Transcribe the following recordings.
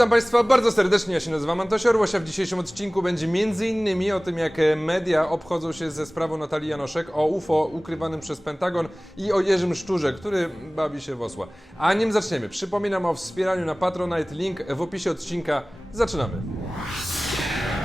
Witam Państwa bardzo serdecznie, ja się nazywam Antoś Orłoś, a w dzisiejszym odcinku będzie m.in. o tym, jak media obchodzą się ze sprawą Natalii Janoszek, o UFO ukrywanym przez Pentagon i o Jerzym Szczurze, który bawi się w osła. A nim zaczniemy, przypominam o wspieraniu na Patronite, link w opisie odcinka. Zaczynamy.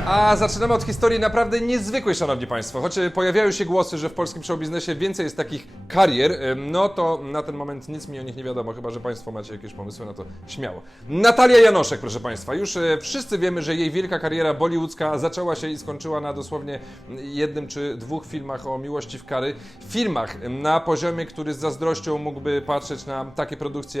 A zaczynamy od historii naprawdę niezwykłej, szanowni państwo. Choć e, pojawiają się głosy, że w polskim showbiznesie więcej jest takich karier, em, no to na ten moment nic mi o nich nie wiadomo, chyba że państwo macie jakieś pomysły na to śmiało. Natalia Janoszek, proszę państwa. Już e, wszyscy wiemy, że jej wielka kariera bollywoodzka zaczęła się i skończyła na dosłownie jednym czy dwóch filmach o miłości w kary. Filmach na poziomie, który z zazdrością mógłby patrzeć na takie produkcje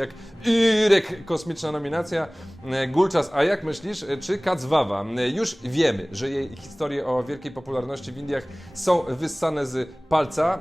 jak Irek, kosmiczna nominacja, e, Gulczas, a jak myślisz, e, czy Kacwawa? Już wiemy, że jej historie o wielkiej popularności w Indiach są wyssane z palca.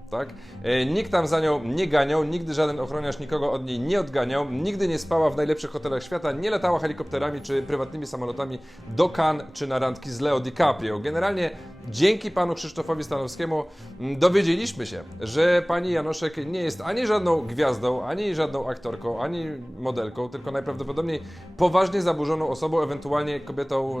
Tak? E, Nikt tam za nią nie ganiał, nigdy żaden ochroniarz nikogo od niej nie odganiał, nigdy nie spała w najlepszych hotelach świata, nie latała helikopterami czy prywatnymi samolotami do Cannes czy na randki z Leo DiCaprio. Generalnie dzięki panu Krzysztofowi Stanowskiemu m, dowiedzieliśmy się, że pani Janoszek nie jest ani żadną gwiazdą, ani żadną aktorką, ani modelką, tylko najprawdopodobniej poważnie zaburzoną osobą, ewentualnie kobietą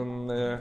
m, e,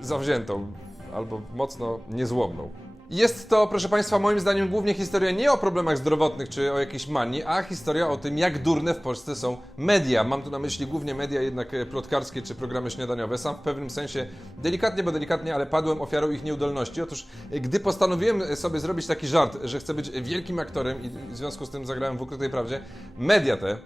zawziętą albo mocno niezłomną. Jest to, proszę Państwa, moim zdaniem głównie historia nie o problemach zdrowotnych czy o jakiejś manii, a historia o tym, jak durne w Polsce są media. Mam tu na myśli głównie media jednak e, plotkarskie czy programy śniadaniowe. Sam w pewnym sensie, delikatnie, bo delikatnie, ale padłem ofiarą ich nieudolności. Otóż, e, gdy postanowiłem sobie zrobić taki żart, że chcę być wielkim aktorem i w związku z tym zagrałem w Ukrytej Prawdzie, media te,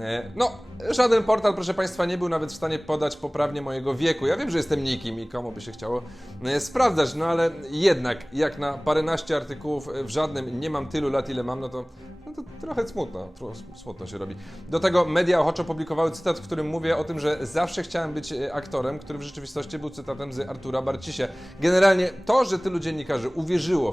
e, no, żaden portal, proszę Państwa, nie był nawet w stanie podać poprawnie mojego wieku. Ja wiem, że jestem nikim i komu by się chciało e, sprawdzać, no ale jednak, jak na paręnaście artykułów w żadnym nie mam tylu lat, ile mam, no to, no to trochę smutno, trochę smutno się robi. Do tego media ochoczo publikowały cytat, w którym mówię o tym, że zawsze chciałem być e, aktorem, który w rzeczywistości był cytatem z Artura Barcisia. Generalnie to, że tylu dziennikarzy uwierzyło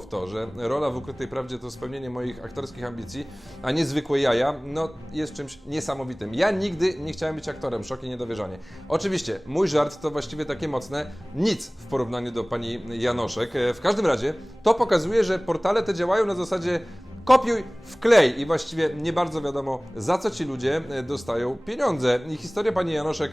w to, że rola w Ukrytej Prawdzie to spełnienie moich aktorskich ambicji, a nie zwykłe jaja, no jest czymś niesamowitym. Ja nigdy nie chciałem być aktorem, szok i niedowierzanie. Oczywiście, mój żart to właściwie takie mocne nic w porównaniu do pani Janoszek. E, W każdym razie to pokazuje, że portale te działają na zasadzie kopiuj, wklej i właściwie nie bardzo wiadomo za co ci ludzie e, dostają pieniądze. I historia pani Janoszek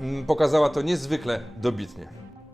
mm, pokazała to niezwykle dobitnie.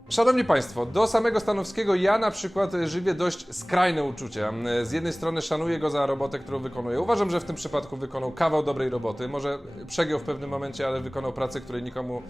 Szanowni Państwo, do samego Stanowskiego ja na przykład e, żywię dość skrajne uczucia. E, Z jednej strony szanuję go za robotę, którą wykonuje. Uważam, że w tym przypadku wykonał kawał dobrej roboty. Może przegiął w pewnym momencie, ale wykonał pracę, której nikomu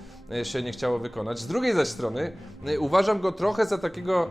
się nie chciało wykonać. Z drugiej zaś strony uważam go trochę za takiego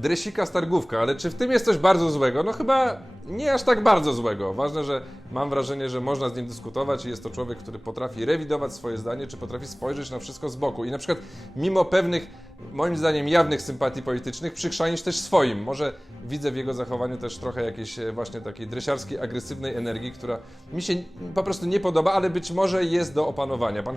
dresika stargówka, ale czy w tym jest coś bardzo złego? No chyba nie aż tak bardzo złego. Ważne, że mam wrażenie, że można z nim dyskutować i jest to człowiek, który potrafi rewidować swoje zdanie, czy potrafi spojrzeć na wszystko z boku. I na przykład mimo pewnych, moim zdaniem, jawnych sympatii politycznych, przykrzanić też swoim. Może widzę w jego zachowaniu też trochę jakiejś e, właśnie takiej dresiarskiej, agresywnej energii, która mi się po prostu nie podoba, ale być może jest do opanowania. Pan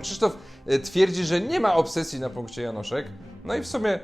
Krzysztof e, twierdzi, że nie ma obsesji na punkcie Janoszek, no i w sumie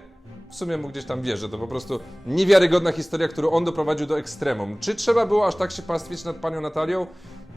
w sumie mu gdzieś tam wierzę. To po prostu niewiarygodna historia, którą on doprowadził do ekstremum. Czy trzeba było aż tak się pastwić nad panią Natalią?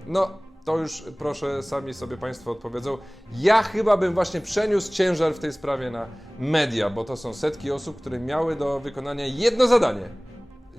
No, to już proszę sami sobie Państwo odpowiedzą. Ja chyba bym właśnie przeniósł ciężar w tej sprawie na media, bo to są setki osób, które miały do wykonania jedno zadanie.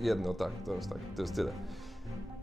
Jedno, tak, to jest tak, to jest tyle.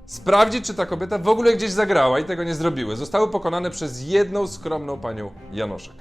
Sprawdzić, czy ta kobieta w ogóle gdzieś zagrała i tego nie zrobiły. Zostały pokonane przez jedną skromną panią Janoszek.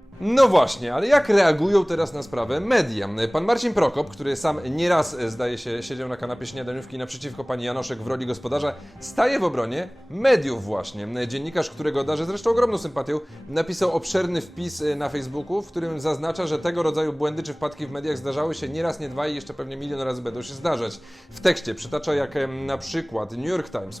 No właśnie, ale jak reagują teraz na sprawę media? Pan Marcin Prokop, który sam nieraz, e, zdaje się, siedział na kanapie śniadaniówki naprzeciwko pani Janoszek w roli gospodarza, staje w obronie mediów właśnie. Dziennikarz, którego darzę zresztą ogromną sympatią, napisał obszerny wpis e, na Facebooku, w którym zaznacza, że tego rodzaju błędy czy wpadki w mediach zdarzały się nie raz, nie dwa i jeszcze pewnie milion razy będą się zdarzać. W tekście przytacza, jak na przykład New York Times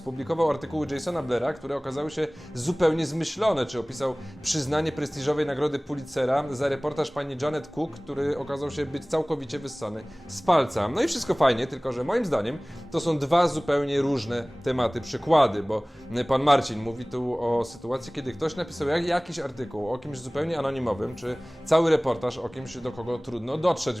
publikował artykuły Jasona Blaira, które okazały się zupełnie zmyślone, czy opisał przyznanie prestiżowej nagrody Pulitzera za reportaż pani Janet Cook, który okazał się być całkowicie wyssany z palca. No i wszystko fajnie, tylko że moim zdaniem to są dwa zupełnie różne tematy, przykłady, bo pan Marcin mówi tu o sytuacji, kiedy ktoś napisał jak, jakiś artykuł o kimś zupełnie anonimowym, czy cały reportaż o kimś, do kogo trudno dotrzeć,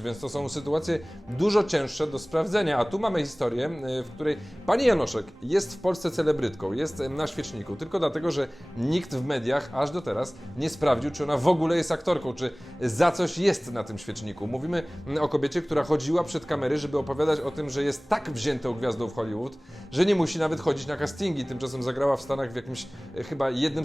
więc to są sytuacje dużo cięższe do sprawdzenia. A tu mamy historię, w której pani Janoszek jest w Polsce celebrytką, jest na świeczniku, tylko dlatego, że nikt w mediach aż do teraz nie sprawdził, czy ona w ogóle jest aktorką, czy za coś jest na tym świeczniku. Mówimy o kobiecie, która chodziła przed kamery, żeby opowiadać o tym, że jest tak wziętą gwiazdą w Hollywood, że nie musi nawet chodzić na castingi. Tymczasem zagrała w Stanach w jakimś e, chyba jednym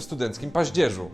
studenckim paździerzu.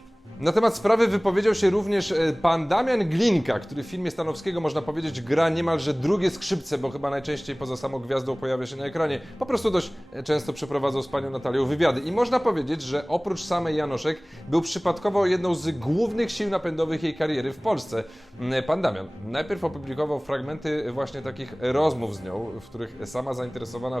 Na temat sprawy wypowiedział się również e, pan Damian Glinka, który w filmie Stanowskiego, można powiedzieć, gra niemalże drugie skrzypce, bo chyba najczęściej poza samą gwiazdą pojawia się na ekranie. Po prostu dość e, często przeprowadzał z panią Natalią wywiady. I można powiedzieć, że oprócz samej Janoszek był przypadkowo jedną z głównych sił napędowych jej kariery w Polsce. Mm, Pan Damian najpierw opublikował fragmenty właśnie takich rozmów z nią, w których sama zainteresowana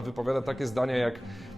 wypowiada takie zdania jak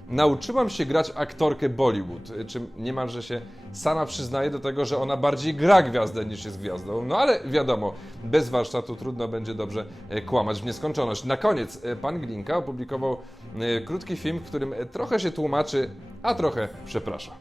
nauczyłam się grać aktorkę Bollywood, czym niemalże się sama przyznaje do tego, że ona bardziej gra gwiazdę niż jest gwiazdą. No ale wiadomo, bez warsztatu trudno będzie dobrze e, kłamać w nieskończoność. Na koniec e, pan Glinka opublikował e, krótki film, w którym trochę się tłumaczy, a trochę przeprasza.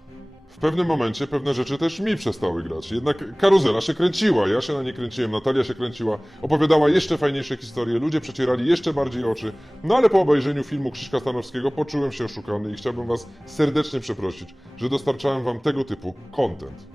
W pewnym momencie pewne rzeczy też mi przestały grać. Jednak karuzela się kręciła, ja się na nie kręciłem, Natalia się kręciła, opowiadała jeszcze fajniejsze historie, ludzie przecierali jeszcze bardziej oczy. No ale po obejrzeniu filmu Krzyśka Stanowskiego poczułem się oszukany i chciałbym Was serdecznie przeprosić, że dostarczałem Wam tego typu content.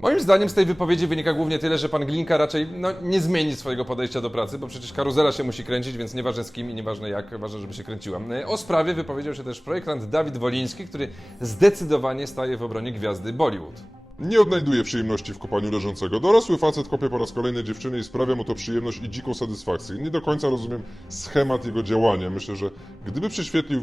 Moim zdaniem z tej wypowiedzi wynika głównie tyle, że pan Glinka raczej no, nie zmieni swojego podejścia do pracy, bo przecież karuzela się musi kręcić, więc nieważne z kim i nieważne jak, ważne, żeby się kręciła. O sprawie wypowiedział się też projektant Dawid Woliński, który zdecydowanie staje w obronie gwiazdy Bollywood. Nie odnajduję przyjemności w kopaniu leżącego. Dorosły facet kopie po raz kolejny dziewczyny i sprawia mu to przyjemność i dziką satysfakcję. Nie do końca rozumiem schemat jego działania. Myślę, że gdyby prześwietlił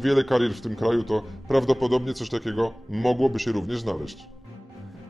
wiele karier w tym kraju, to prawdopodobnie coś takiego mogłoby się również znaleźć.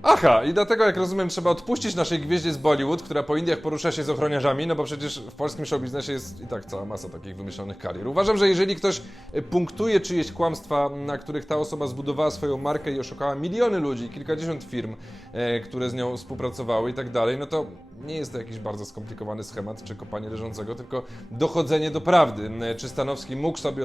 Aha, i dlatego, jak rozumiem, trzeba odpuścić naszej gwieździe z Bollywood, która po Indiach porusza się z ochroniarzami, no bo przecież w polskim showbiznesie jest i tak cała masa takich wymyślonych karier. Uważam, że jeżeli ktoś e, punktuje czyjeś kłamstwa, na których ta osoba zbudowała swoją markę i oszukała miliony ludzi, kilkadziesiąt firm, e, które z nią współpracowały i tak dalej, no to nie jest to jakiś bardzo skomplikowany schemat czy kopanie leżącego, tylko dochodzenie do prawdy. E, Czy Stanowski mógł sobie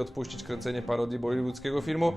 odpuścić kręcenie parodii bollywoodzkiego filmu?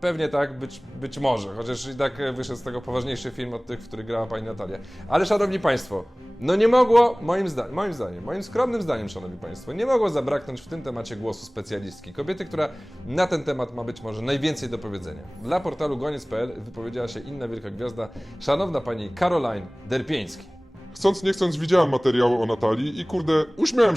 Pewnie tak, być, być może, chociaż i tak wyszedł z tego poważniejszy film od tych, w których grała pani Natalia. Ale szanowni państwo, no nie mogło, moim zdaniem, moim zdaniem, moim skromnym zdaniem, szanowni państwo, nie mogło zabraknąć w tym temacie głosu specjalistki. Kobiety, która na ten temat ma być może najwięcej do powiedzenia. Dla portalu goniec.pl wypowiedziała się inna wielka gwiazda, szanowna pani Caroline Derpieński. Chcąc nie chcąc widziałem materiały o Natalii i kurde, uśmiałem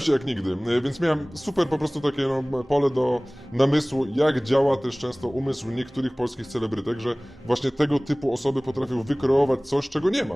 się jak nigdy, e, więc miałem super po prostu takie no, pole do namysłu, jak działa też często umysł niektórych polskich celebrytek, że właśnie tego typu osoby potrafią wykreować coś, czego nie ma.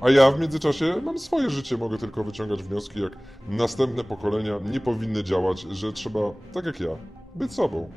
A ja w międzyczasie mam swoje życie, mogę tylko wyciągać wnioski, jak następne pokolenia nie powinny działać, że trzeba, tak jak ja, być sobą.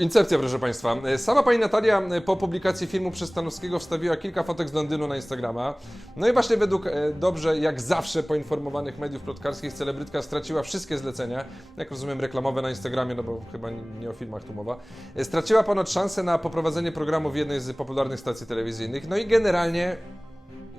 Incepcja, proszę Państwa. Sama pani Natalia po publikacji filmu przez Stanowskiego wstawiła kilka fotek z Londynu na Instagrama. No i właśnie według e, dobrze, jak zawsze poinformowanych mediów plotkarskich, celebrytka straciła wszystkie zlecenia, jak rozumiem reklamowe na Instagramie, no bo chyba nie o filmach tu mowa. E, Straciła ponad szansę na poprowadzenie programu w jednej z popularnych stacji telewizyjnych. No i generalnie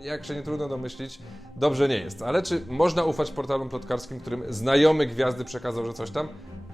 jak się nie trudno domyślić, dobrze nie jest. Ale czy można ufać portalom plotkarskim, którym znajomy gwiazdy przekazał, że coś tam?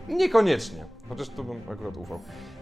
Niekoniecznie. Chociaż tu bym akurat ufał.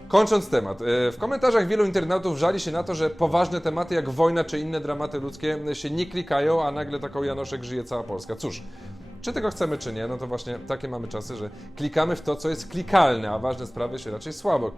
Kończąc temat. e, W komentarzach wielu internautów żali się na to, że poważne tematy jak wojna czy inne dramaty ludzkie się nie klikają, a nagle taką Janoszek żyje cała Polska. Cóż, czy tego chcemy, czy nie, no to właśnie takie mamy czasy, że klikamy w to, co jest klikalne, a ważne sprawy się raczej słabo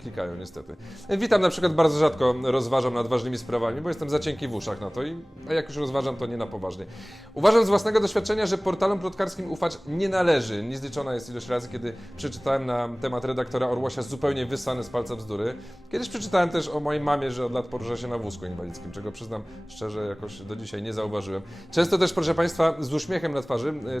klikają niestety. Witam na przykład bardzo rzadko rozważam nad ważnymi sprawami, bo jestem za cienki w uszach na to, i, a jak już rozważam, to nie na poważnie. Uważam z własnego doświadczenia, że portalom plotkarskim ufać nie należy. Niezliczona jest ilość razy, kiedy przeczytałem na temat redaktora Orłosia zupełnie wyssane z palca bzdury. Kiedyś przeczytałem też o mojej mamie, że od lat porusza się na wózku inwalidzkim, czego przyznam szczerze jakoś do dzisiaj nie zauważyłem. Często też, proszę Państwa, z uśmiechem na twarzy e,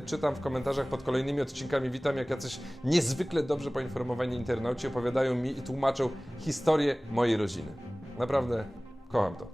czytam w komentarzach pod kolejnymi odcinkami Witam, jak jacyś niezwykle dobrze poinformowani internauci opowiadają mi i tłumaczą historię mojej rodziny. Naprawdę kocham to.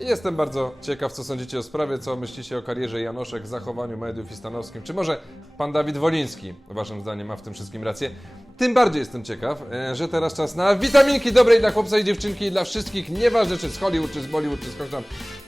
Jestem bardzo ciekaw, co sądzicie o sprawie, co myślicie o karierze Janoszek, zachowaniu mediów i Stanowskim, czy może pan Dawid Woliński, waszym zdaniem, ma w tym wszystkim rację. Tym bardziej jestem ciekaw, e, że teraz czas na witaminki dobrej dla chłopca i dziewczynki i dla wszystkich, nieważne czy z Hollywood, czy z Bollywood, czy skądś tam,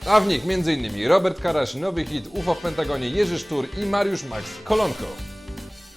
a w nich m.in. Robert Karasz, Nowy Hit, UFO w Pentagonie, Jerzy Sztur i Mariusz Max Kolonko.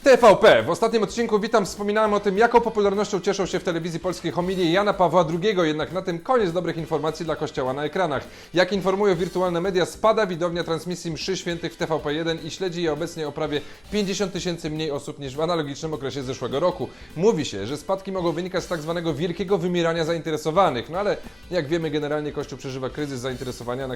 TVP. W ostatnim odcinku witam, wspominałem o tym, jaką popularnością cieszą się w telewizji polskiej homilie Jana Pawła II, jednak na tym koniec dobrych informacji dla Kościoła na ekranach. Jak informują wirtualne media, spada widownia transmisji mszy świętych w TVP1 i śledzi je obecnie o prawie 50 tysięcy mniej osób niż w analogicznym okresie zeszłego roku. Mówi się, że spadki mogą wynikać z tak zwanego wielkiego wymierania zainteresowanych, no ale jak wiemy, generalnie Kościół przeżywa kryzys zainteresowania, na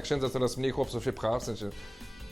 księdza coraz mniej chłopców się pcha, w sensie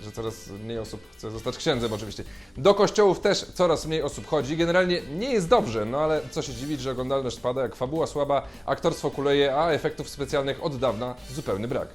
że coraz mniej osób chce zostać księdzem oczywiście. Do kościołów też coraz mniej osób chodzi. Generalnie nie jest dobrze, no ale co się dziwić, że oglądalność spada, jak fabuła słaba, aktorstwo kuleje, a efektów specjalnych od dawna zupełny brak.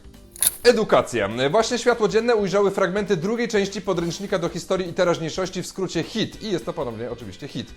Edukacja. Właśnie światło dzienne ujrzały fragmenty drugiej części podręcznika do historii i teraźniejszości w skrócie HIT. I jest to ponownie oczywiście HIT.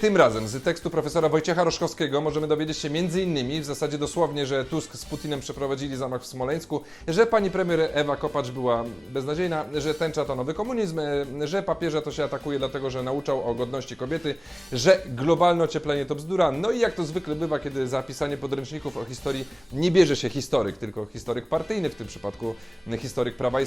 Tym razem z tekstu profesora Wojciecha Roszkowskiego możemy dowiedzieć się m.in. w zasadzie dosłownie, że Tusk z Putinem przeprowadzili zamach w Smoleńsku, że pani premier Ewa Kopacz była beznadziejna, że tęcza to nowy komunizm, że papieża to się atakuje dlatego, że nauczał o godności kobiety, że globalne ocieplenie to bzdura. No i jak to zwykle bywa, kiedy za pisanie podręczników o historii nie bierze się historyk, tylko historyk partyjny, w tym przypadku historyk Prawa i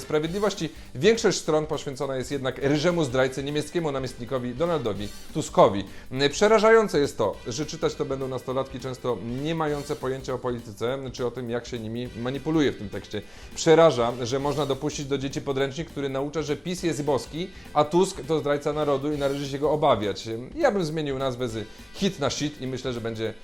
Sprawiedliwości. Większość stron poświęcona jest jednak reżimu zdrajcy niemieckiemu namiestnikowi Donaldowi Tuskowi. Przerażające jest to, że czytać to będą nastolatki często nie mające pojęcia o polityce, czy o tym, jak się nimi manipuluje w tym tekście. Przeraża, że można dopuścić do dzieci podręcznik, który naucza, że PiS jest boski, a Tusk to zdrajca narodu i należy się go obawiać. Ja bym zmienił nazwę z hit na shit i myślę, że będzie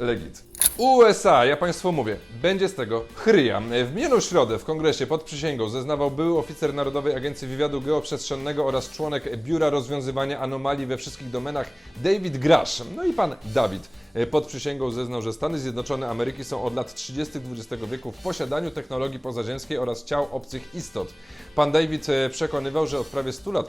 Legit. USA, ja Państwu mówię, będzie z tego chryja. W minioną środę w kongresie pod przysięgą zeznawał były oficer Narodowej Agencji Wywiadu Geoprzestrzennego oraz członek Biura Rozwiązywania Anomalii we wszystkich domenach David Grash. No i pan Dawid pod przysięgą zeznał, że Stany Zjednoczone Ameryki są od lat 30. XX wieku w posiadaniu technologii pozaziemskiej oraz ciał obcych istot. Pan David e, przekonywał, że od prawie 100 lat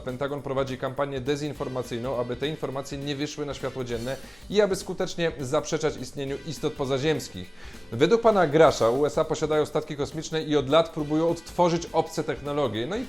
Pentagon prowadzi kampanię dezinformacyjną, aby te informacje nie wyszły na światło dzienne i aby skutecznie zaprzeczać istnieniu istot pozaziemskich. Według pana Grasza USA posiadają statki kosmiczne i od lat próbują odtworzyć obce technologie. No i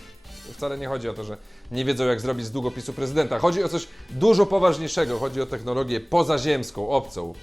wcale nie chodzi o to, że nie wiedzą jak zrobić z długopisu prezydenta. Chodzi o coś dużo poważniejszego. Chodzi o technologię pozaziemską, obcą.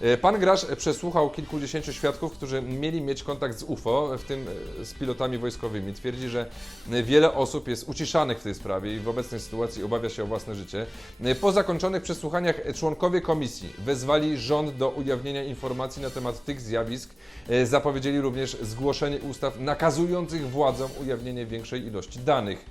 E, Pan Grasz przesłuchał kilkudziesięciu świadków, którzy mieli mieć kontakt z UFO, w tym e, z pilotami wojskowymi. Twierdzi, że wiele osób jest uciszanych w tej sprawie i w obecnej sytuacji obawia się o własne życie. E, Po zakończonych przesłuchaniach członkowie komisji wezwali rząd do ujawnienia informacji na temat tych zjawisk. E, Zapowiedzieli również zgłoszenie ustaw nakazujących władzom ujawnienie większej ilości danych.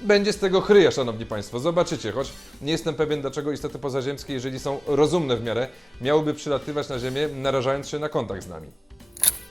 Będzie z tego chryja, szanowni państwo. Zobaczycie, choć nie jestem pewien, dlaczego istoty pozaziemskie, jeżeli są rozumne w miarę, miałyby przylatywać na Ziemię, narażając się na kontakt z nami.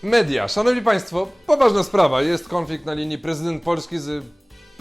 Media. Szanowni państwo, poważna sprawa. Jest konflikt na linii prezydent Polski z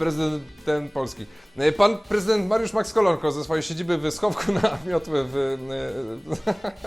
prezydentem Polski. E, Pan prezydent Mariusz Max Kolonko ze swojej siedziby w schowku na miotłę w,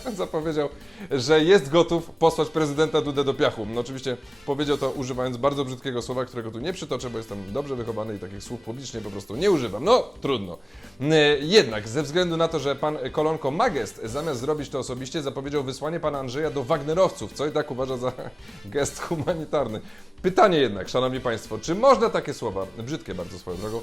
e, zapowiedział, że jest gotów posłać prezydenta Dudę do piachu. No oczywiście powiedział to używając bardzo brzydkiego słowa, którego tu nie przytoczę, bo jestem dobrze wychowany i takich słów publicznie po prostu nie używam. No, trudno. E, Jednak ze względu na to, że pan Kolonko ma gest, zamiast zrobić to osobiście, zapowiedział wysłanie pana Andrzeja do Wagnerowców, co i tak uważa za gest humanitarny. Pytanie jednak, szanowni państwo, czy można takie słowa, brzydkie bardzo swoją drogą,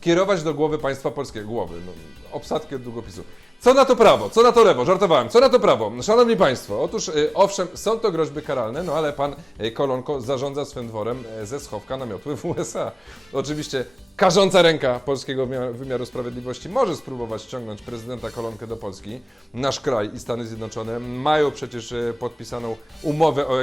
kierować do głowy państwa polskiego, głowy, no, obsadki od długopisu. Co na to prawo, co na to lewo, żartowałem, co na to prawo? Szanowni Państwo, otóż y, owszem, są to groźby karalne, no ale pan y, Kolonko zarządza swym dworem y, ze schowka na miotły w USA. Oczywiście karząca ręka polskiego wymiaru- sprawiedliwości może spróbować ściągnąć prezydenta Kolonkę do Polski. Nasz kraj i Stany Zjednoczone mają przecież podpisaną umowę o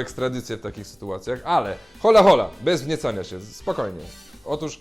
ekstradycję w takich sytuacjach, ale hola hola, bez wniecania się, spokojnie. Otóż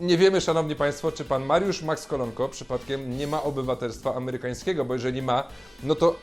nie wiemy, szanowni państwo, czy pan Mariusz Max Kolonko przypadkiem nie ma obywatelstwa amerykańskiego, bo jeżeli ma, no to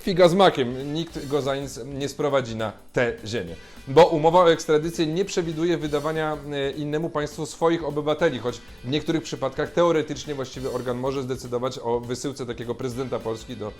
figa z makiem, nikt go za nic nie sprowadzi na tę ziemię. Bo umowa o ekstradycję nie przewiduje wydawania e, innemu państwu swoich obywateli, choć w niektórych przypadkach teoretycznie właściwy organ może zdecydować o wysyłce takiego prezydenta Polski do,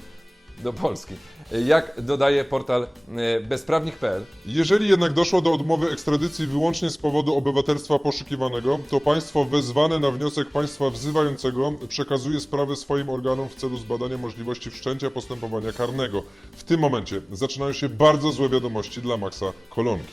do Polski. Jak dodaje portal e, bezprawnik.pl, Jeżeli jednak doszło do odmowy ekstradycji wyłącznie z powodu obywatelstwa poszukiwanego, to państwo wezwane na wniosek państwa wzywającego przekazuje sprawę swoim organom w celu zbadania możliwości wszczęcia postępowania karnego. W tym momencie zaczynają się bardzo złe wiadomości dla Maxa Kolonki.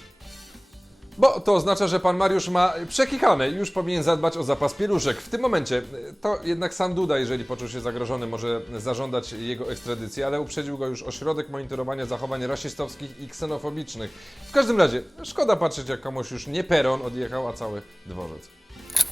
Bo to oznacza, że pan Mariusz ma przekikane i już powinien zadbać o zapas pieluszek. W tym momencie e, to jednak sam Duda, jeżeli poczuł się zagrożony, może zażądać jego ekstradycji, ale uprzedził go już ośrodek monitorowania zachowań rasistowskich i ksenofobicznych. W każdym razie, szkoda patrzeć, jak komuś już nie peron odjechał, a cały dworzec.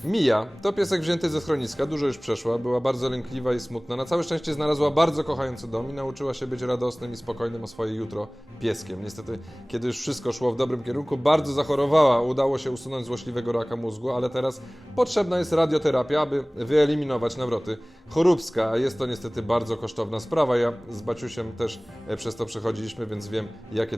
Mija to piesek wzięty ze schroniska, dużo już przeszła, była bardzo lękliwa i smutna. Na całe szczęście znalazła bardzo kochający dom i nauczyła się być radosnym i spokojnym o swoje jutro pieskiem. Niestety, kiedy już wszystko szło w dobrym kierunku, bardzo zachorowała. Udało się usunąć złośliwego raka mózgu, ale teraz potrzebna jest radioterapia, aby wyeliminować nawroty choróbska. A jest to niestety bardzo kosztowna sprawa. Ja z Baciusiem też e, przez to przechodziliśmy, więc wiem, jakie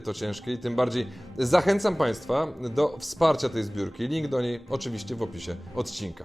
to ciężkie i tym bardziej zachęcam Państwa do wsparcia tej zbiórki. Link do niej oczywiście w opisie odcinka.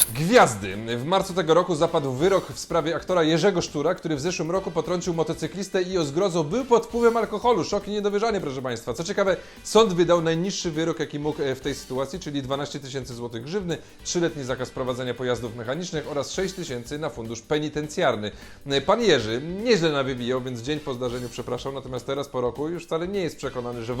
Gwiazdy. W marcu tego roku zapadł wyrok w sprawie aktora Jerzego Sztura, który w zeszłym roku potrącił motocyklistę i o zgrozo był pod wpływem alkoholu. Szok i niedowierzanie, proszę Państwa. Co ciekawe, sąd wydał najniższy wyrok, jaki mógł e, w tej sytuacji, czyli 12 tysięcy złotych grzywny, 3-letni zakaz prowadzenia pojazdów mechanicznych oraz 6 tysięcy na fundusz penitencjarny. E, Pan Jerzy nieźle nawywijał, więc dzień po zdarzeniu przepraszał, natomiast teraz po roku już wcale nie jest przekonany, że w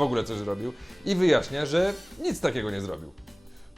ogóle coś zrobił i wyjaśnia, że nic takiego nie zrobił.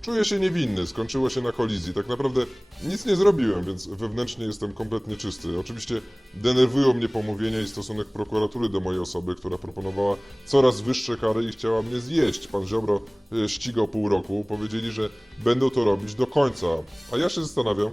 Czuję się niewinny, skończyło się na kolizji. Tak naprawdę nic nie zrobiłem, więc wewnętrznie jestem kompletnie czysty. Oczywiście denerwują mnie pomówienia i stosunek prokuratury do mojej osoby, która proponowała coraz wyższe kary i chciała mnie zjeść. Pan Ziobro e, ścigał pół roku, powiedzieli, że będą to robić do końca. A ja się zastanawiam,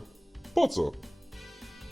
po co?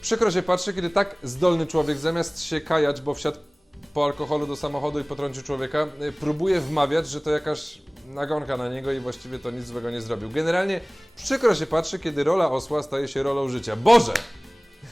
Przykro się patrzy, kiedy tak zdolny człowiek zamiast się kajać, bo wsiadł po alkoholu do samochodu i potrącił człowieka, y, próbuje wmawiać, że to jakaś nagonka na niego i właściwie to nic złego nie zrobił. Generalnie przykro się patrzy, kiedy rola osła staje się rolą życia. Boże!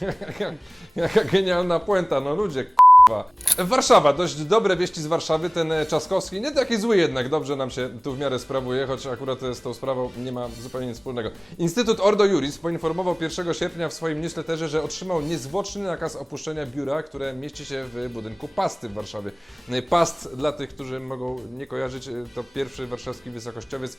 Jaka, jaka genialna puenta, no ludzie, k***wa. Warszawa, dość dobre wieści z Warszawy, ten e, Czaskowski, nie taki zły jednak, dobrze nam się tu w miarę sprawuje, choć akurat e, z tą sprawą nie ma zupełnie nic wspólnego. Instytut Ordo Juris poinformował 1 sierpnia w swoim newsletterze, że otrzymał niezwłoczny nakaz opuszczenia biura, które mieści się w budynku Pasty w Warszawie. E, Past, dla tych, którzy mogą nie kojarzyć, e, to pierwszy warszawski wysokościowiec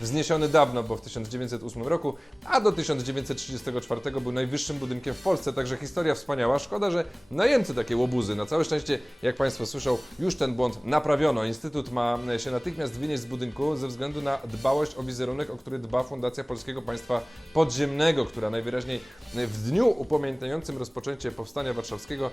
wzniesiony dawno, bo w 1908 roku, a do 1934 był najwyższym budynkiem w Polsce, także historia wspaniała. Szkoda, że najemcy takie łobuzy. Na całe szczęście, jak Państwo słyszą, już ten błąd naprawiono. Instytut ma się natychmiast wynieść z budynku ze względu na dbałość o wizerunek, o który dba Fundacja Polskiego Państwa Podziemnego, która najwyraźniej w dniu upamiętniającym rozpoczęcie Powstania Warszawskiego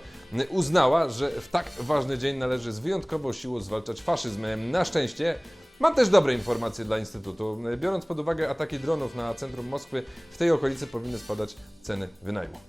uznała, że w tak ważny dzień należy z wyjątkową siłą zwalczać faszyzm. Na szczęście Mam też dobre informacje dla Instytutu. Biorąc pod uwagę ataki dronów na centrum Moskwy, w tej okolicy powinny spadać ceny wynajmu.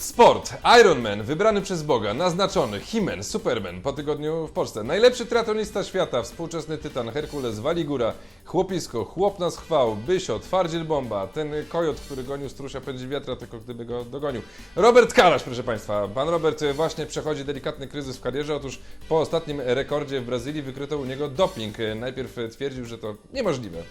Sport. Ironman, wybrany przez Boga, naznaczony, Himen, Superman po tygodniu w Polsce. Najlepszy triatlonista świata, współczesny tytan, Herkules, Waligura, Chłopisko, Chłop na schwał, Bysio, Twardziel Bomba, ten kojot, który gonił strusia pędzi wiatra, tylko gdyby go dogonił. Robert Karasz, proszę Państwa. Pan Robert właśnie przechodzi delikatny kryzys w karierze. Otóż po ostatnim rekordzie w Brazylii wykryto u niego doping. Najpierw twierdził, że to niemożliwe,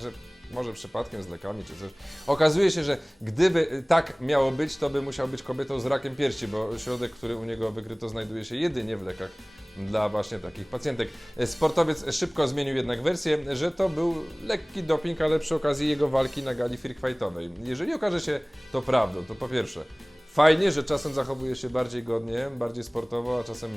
że może przypadkiem z lekami czy coś. Okazuje się, że gdyby tak miało być, to by musiał być kobietą z rakiem piersi, bo środek, który u niego wykryto, znajduje się jedynie w lekach dla właśnie takich pacjentek. Sportowiec szybko zmienił jednak wersję, że to był lekki doping, ale przy okazji jego walki na gali freak fightowej. Jeżeli okaże się to prawdą, to po pierwsze, fajnie, że czasem zachowuje się bardziej godnie, bardziej sportowo, a czasem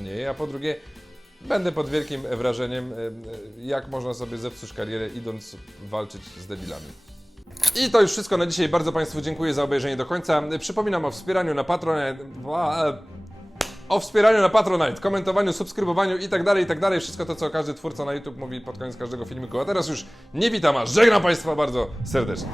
mniej, a po drugie, Będę pod wielkim wrażeniem, e, e, jak można sobie zepsuć karierę, idąc walczyć z debilami. I to już wszystko na dzisiaj. Bardzo Państwu dziękuję za obejrzenie do końca. Przypominam o wspieraniu na Patronite. O wspieraniu na Patronite, komentowaniu, subskrybowaniu i tak dalej, i tak dalej. Wszystko to, co każdy twórca na YouTube mówi pod koniec każdego filmiku. A teraz już nie witam, a żegnam Państwa bardzo serdecznie.